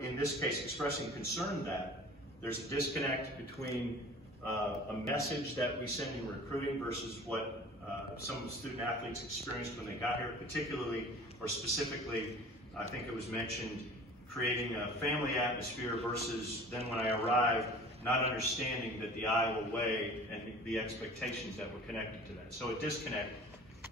in this case, expressing concern that there's a disconnect between uh, a message that we send in recruiting versus what uh, some of the student athletes experienced when they got here, particularly or specifically, I think it was mentioned, creating a family atmosphere versus then when I arrived, not understanding that the Iowa way and the expectations that were connected to that. So a disconnect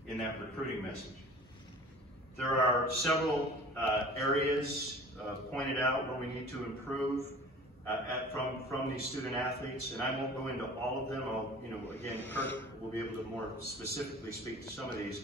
in that recruiting message. There are several uh, areas uh, pointed out where we need to improve uh, at, from, from these student athletes, and I won't go into all of them. I'll, you know, again, Kirk will be able to more specifically speak to some of these.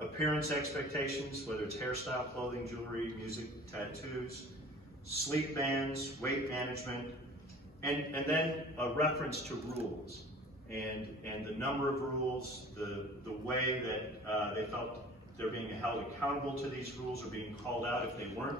Appearance expectations, whether it's hairstyle, clothing, jewelry, music, tattoos, sleep bands, weight management, and, and then a reference to rules and, and the number of rules, the, the way that uh, they felt they're being held accountable to these rules or being called out if they weren't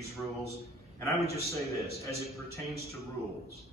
these rules. And I would just say this, as it pertains to rules,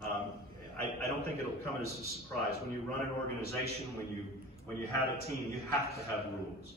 um, I, I, don't think it'll come as a surprise. When you run an organization, when you, when you have a team, you have to have rules.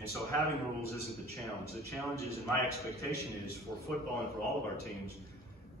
And so having rules isn't the challenge. The challenge is, and my expectation is for football and for all of our teams,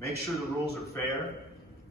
make sure the rules are fair,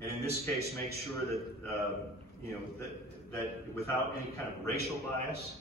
and in this case, make sure that, uh, you know, that, that without any kind of racial bias,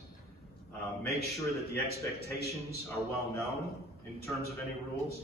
uh, make sure that the expectations are well known in terms of any rules,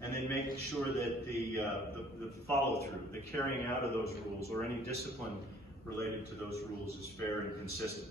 and then make sure that the, uh, the, the follow-through, the carrying out of those rules, or any discipline related to those rules is fair and consistent.